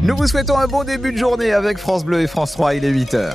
Nous vous souhaitons un bon début de journée avec France Bleu et France 3, il est 8h.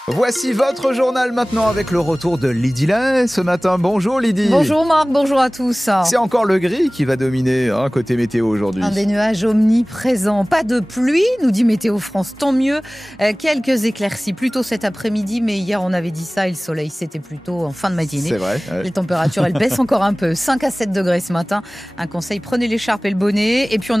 Voici votre journal maintenant avec le retour de Lydie Lay ce matin. Bonjour Lydie. Bonjour Marc, bonjour à tous. C'est encore le gris qui va dominer hein, côté météo aujourd'hui. Un des nuages omniprésents. Pas de pluie, nous dit Météo France, tant mieux. Euh, quelques éclaircies plutôt cet après-midi, mais hier on avait dit ça et le soleil c'était plutôt en fin de matinée. C'est vrai. Les températures elles baissent encore un peu. 5 à 7 degrés ce matin. Un conseil, prenez l'écharpe et le bonnet. Et puis on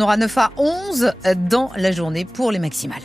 aura 9 à 11 dans la journée pour les maximales.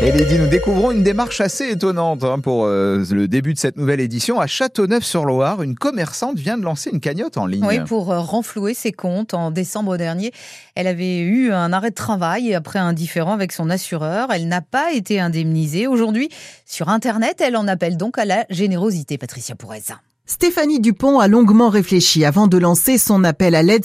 Et Lydie, nous découvrons une démarche assez étonnante hein, pour euh, le début de cette nouvelle édition. À Châteauneuf-sur-Loire, une commerçante vient de lancer une cagnotte en ligne. Oui, pour euh, renflouer ses comptes. En décembre dernier, elle avait eu un arrêt de travail après un différend avec son assureur. Elle n'a pas été indemnisée. Aujourd'hui, sur Internet, elle en appelle donc à la générosité, Patricia Pourez. Stéphanie Dupont a longuement réfléchi avant de lancer son appel à l'aide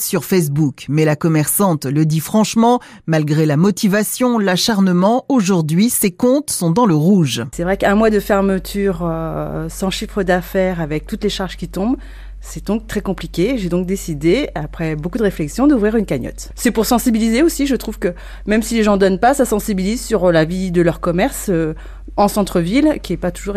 sur Facebook. Mais la commerçante le dit franchement, malgré la motivation, l'acharnement, aujourd'hui, ses comptes sont dans le rouge. C'est vrai qu'un mois de fermeture euh, sans chiffre d'affaires avec toutes les charges qui tombent, c'est donc très compliqué. J'ai donc décidé, après beaucoup de réflexion, d'ouvrir une cagnotte. C'est pour sensibiliser aussi. Je trouve que même si les gens donnent pas, ça sensibilise sur la vie de leur commerce euh, en centre-ville, qui est pas toujours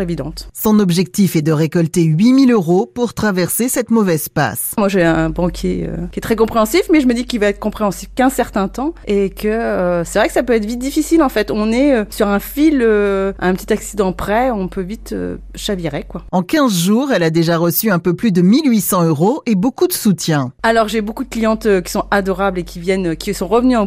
évidente. Son objectif est de récolter 8000 euros pour traverser cette mauvaise passe. Moi, j'ai un banquier euh, qui est très compréhensif, mais je me dis qu'il va être compréhensif qu'un certain temps et que euh, c'est vrai que ça peut être vite difficile en fait. On est sur un fil, un petit accident près, on peut vite chavirer quoi. En 15 jours, elle a déjà reçu un peu plus de 1800 800 euros et beaucoup de soutien. Alors j'ai beaucoup de clientes euh, qui sont adorables et qui viennent, euh, qui sont revenues en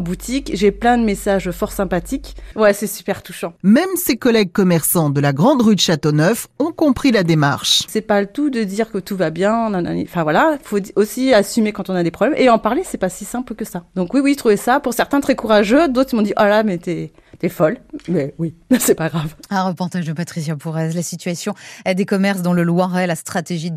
boutique. J'ai plein de messages fort sympathiques. Ouais, c'est super touchant. Même ses collègues commerçants de la grande rue de Châteauneuf ont compris la démarche. C'est pas le tout de dire que tout va bien. Enfin voilà, faut aussi assumer quand on a des problèmes et en parler. C'est pas si simple que ça. Donc oui, oui, je trouvais ça pour certains très courageux. D'autres m'ont dit oh là, mais t'es t'es folle. Mais oui, c'est pas grave. Un reportage de Patricia Pourez. La situation des commerces dans le Loiret, la stratégie de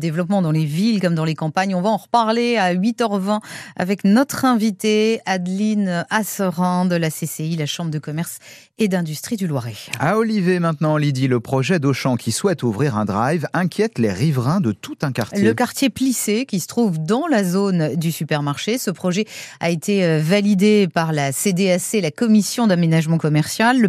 développement dans les villes comme dans les campagnes. On va en reparler à 8h20 avec notre invitée Adeline Asserin de la CCI, la Chambre de commerce et d'industrie du Loiret. À Olivet maintenant, Lydie, le projet d'Auchan qui souhaite ouvrir un drive inquiète les riverains de tout un quartier. Le quartier Plissé qui se trouve dans la zone du supermarché. Ce projet a été validé par la CDAC, la Commission d'aménagement commercial. Le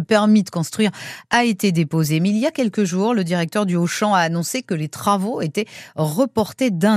permis de construire a été déposé. Mais il y a quelques jours, le directeur du Auchan a annoncé que les travaux étaient reportés d'un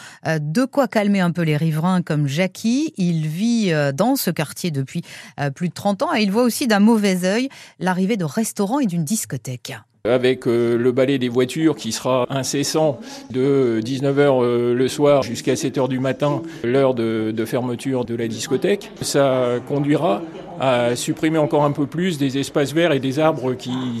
euh, de quoi calmer un peu les riverains comme Jackie. Il vit euh, dans ce quartier depuis euh, plus de 30 ans et il voit aussi d'un mauvais œil l'arrivée de restaurants et d'une discothèque avec le balai des voitures qui sera incessant de 19h le soir jusqu'à 7h du matin, l'heure de, fermeture de la discothèque. Ça conduira à supprimer encore un peu plus des espaces verts et des arbres qui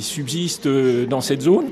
subsistent dans cette zone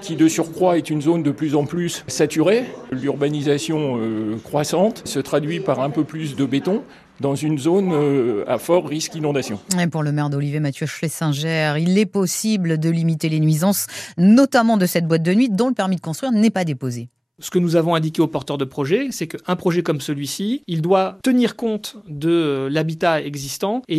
qui de surcroît est une zone de plus en plus saturée. L'urbanisation euh, croissante se traduit par un peu plus de béton dans une zone euh, à fort risque d'inondation. pour le maire d'Olivet, Mathieu Schlesinger, il est possible de limiter les nuisances, notamment de cette boîte de nuit dont le permis de construire n'est pas déposé. Ce que nous avons indiqué aux porteurs de projets, c'est qu'un projet comme celui-ci, il doit tenir compte de euh, l'habitat existant et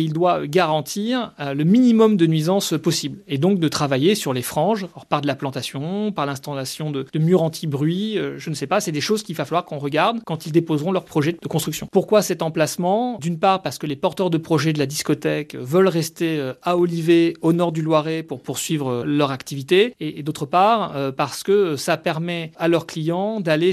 il doit garantir euh, le minimum de nuisances possible. Et donc de travailler sur les franges, par de la plantation, par l'installation de, murs anti-bruit, euh, je ne sais pas, c'est des choses qu'il va falloir qu'on regarde quand ils déposeront leur projet de construction. Pourquoi cet emplacement? D'une part parce que les porteurs de projets de la discothèque veulent rester à Olivet, au nord du Loiret, pour poursuivre leur activité, et d'autre part parce que ça permet à leurs clients d'aller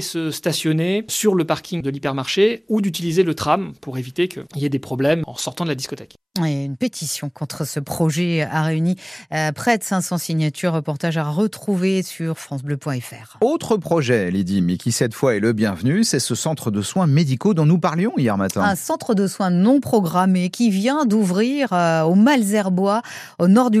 se stationner sur le parking de l'hypermarché ou d'utiliser le tram pour éviter qu'il y ait des problèmes en sortant de la discothèque. Et une pétition contre ce projet a réuni euh, près de 500 signatures. Reportage à retrouver sur francebleu.fr. Autre projet, Lydie, mais qui cette fois est le bienvenu, c'est ce centre de soins médicaux dont nous parlions hier matin. Un centre de soins non programmé qui vient d'ouvrir euh, au Malzerbois, au nord du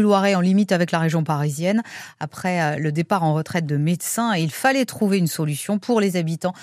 Loiret, en limite avec la région parisienne. Après euh, le départ en retraite de médecins, il fallait trouver une solution pour les habitants.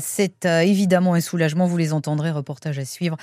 C'est évidemment un soulagement. Vous les entendrez. Reportage à suivre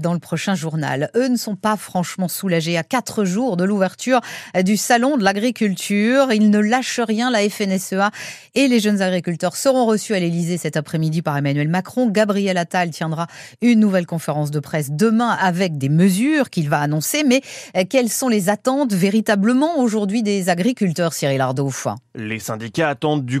dans le prochain journal. Eux ne sont pas franchement soulagé à quatre jours de l'ouverture du salon de l'agriculture. Il ne lâche rien. La FNSEA et les jeunes agriculteurs seront reçus à l'Elysée cet après-midi par Emmanuel Macron. Gabriel Attal tiendra une nouvelle conférence de presse demain avec des mesures qu'il va annoncer. Mais euh, quelles sont les attentes véritablement aujourd'hui des agriculteurs, Cyril Ardo Les syndicats attendent du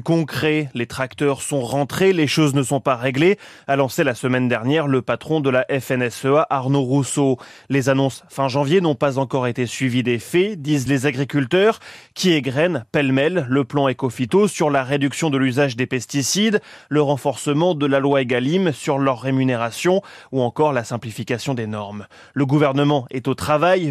concret. Les tracteurs sont rentrés, les choses ne sont pas réglées, a lancé la semaine dernière le patron de la FNSEA, Arnaud Rousseau. Les annonces fin janvier n'ont pas encore été suivies des faits, disent les agriculteurs, qui égrènent pêle-mêle le plan Ecofito sur la réduction de l'usage des pesticides, le renforcement de la loi Egalim sur leur rémunération ou encore la simplification des normes. Le gouvernement est au travail,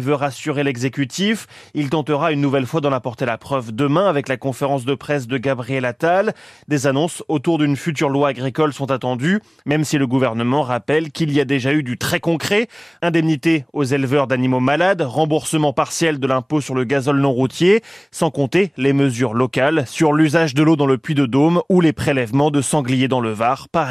veut rassurer l'exécutif. Il tentera une nouvelle fois d'en apporter la preuve demain avec la conférence de presse de Gabriel Attal. Des annonces autour d'une future loi agricole sont attendues, même si le gouvernement rappelle qu'il y a déjà eu du très concret. Indemnité aux éleveurs d'animaux malades, remboursement partiel de l'impôt sur le gazole non routier, sans compter les mesures locales sur l'usage de l'eau dans le puits de Dôme ou les prélèvements de sangliers dans le Var, par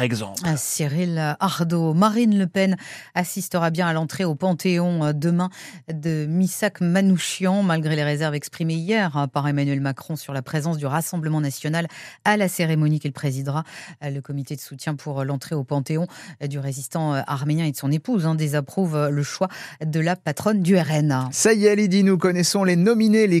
exemple. Ah, Cyril Ardo, Marine Le Pen assistera bien à l'entrée au Panthéon euh, demain de Missak Manouchian, malgré les réserves exprimées hier hein, par Emmanuel Macron sur la présence du Rassemblement national à la cérémonie qu'il présidera. Euh, le comité de soutien pour l'entrée au Panthéon euh, du résistant arménien et de son épouse hein, désapprouve le choix de la patronne du RN. Ça y est, Lydie, nous connaissons les nominés, les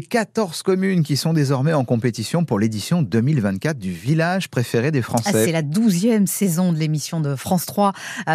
14 communes qui sont désormais en compétition pour l'édition 2024 du village préféré des Français. Ah, c'est la douzième saison de l'émission de France 3,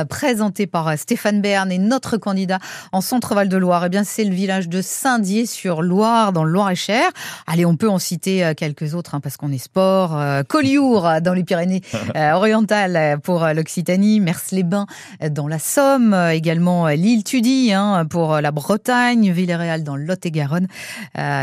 présentée par Stéphane Bern et notre candidat en Centre-Val de Loire. Eh bien, c'est le village de Saint-Dié-sur-Loire, dans le Loir-et-Cher. Allez, on peut en citer euh, quelques autres, hein, parce qu'on est sport. Euh, Collioure, dans les Pyrénées-Orientales, euh, pour l'Occitanie. Mers-les-Bains, dans la Somme. Également l'île Tudy, hein, pour la Bretagne. Villarreal, dans Lot-et-Garonne.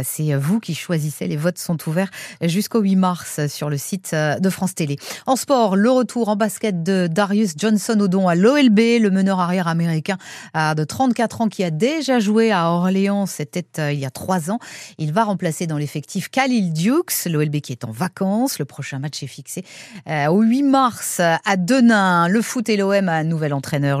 c'est vous qui choisissez. Les votes sont ouverts jusqu'au 8 mars sur le site de France Télé. En sport, le retour en basket de Darius Johnson-Odon à l'OLB, le meneur arrière américain de 34 ans qui a déjà joué à Orléans, c'était euh, il y a trois ans. Il va remplacer dans l'effectif Khalil Dukes, l'OLB qui est en vacances. Le prochain match est fixé euh, au 8 mars à Denain. Le foot et l'OM a un nouvel entraîneur,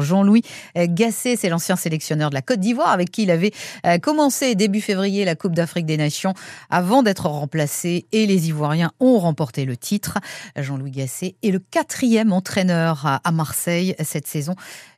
Jean-Louis Gasset. C'est l'ancien sélectionneur de la Côte d'Ivoire avec qui il avait euh, commencé début février la Coupe d'Afrique des Nations avant d'être remplacé et les Ivoiriens ont remporté le titre. Jean-Louis Gasset est le quatrième entraîneur à Marseille cette saison.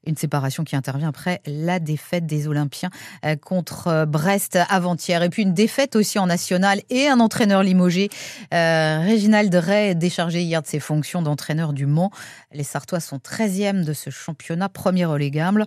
Une séparation qui intervient après la défaite des Olympiens euh, contre euh, Brest avant-hier. Et puis une défaite aussi en national et un entraîneur limogé. Euh, Réginald Ray déchargé hier de ses fonctions d'entraîneur du Mans. Les Sartois sont 13e de ce championnat, premier relégable.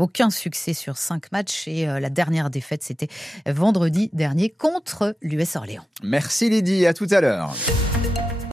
aucun succès sur cinq matchs et la dernière défaite, c'était vendredi dernier contre l'US Orléans. Merci Lydie, à tout à l'heure.